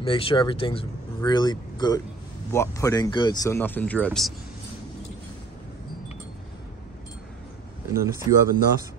Make sure everything's really good, wa- put in good so nothing drips. And then if you have enough,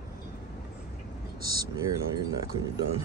smear it on your neck when you're done.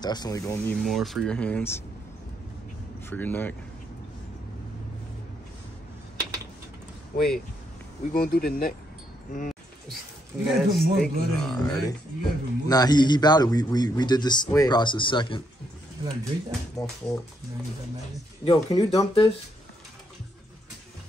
Definitely gonna need more for your hands, for your neck. Wait, we gonna do the neck. Mm. You gotta That's put more sticky. blood on your neck. You gotta put more. Nah, he he bowed it. We we we did this Wait. process second. You gotta drink that? My fault. You know, you got magic. Yo, can you dump this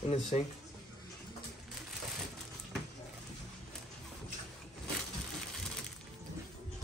in the sink?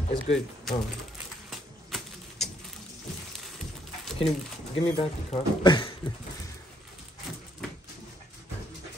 It's good. Oh. Can you give me back the cup?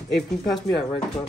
hey, can you pass me that red cup?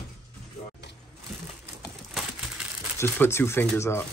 Just put two fingers out,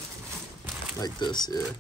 like this. Yeah.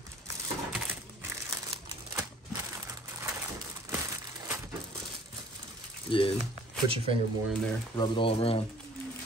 Yeah. Put your finger more in there. Rub it all around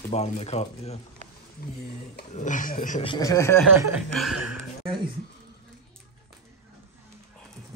the bottom of the cup. Yeah. Yeah. it's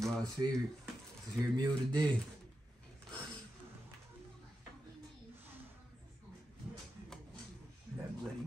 my favorite. Your meal today. That bloody.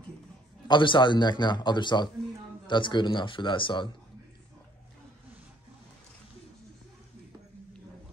Other side of the neck now. Other side. That's good enough for that side.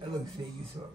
That looks fake as fuck.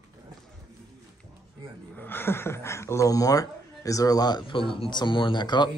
bro. You gotta be right. A little more. Is there a lot? Put some more in that cup.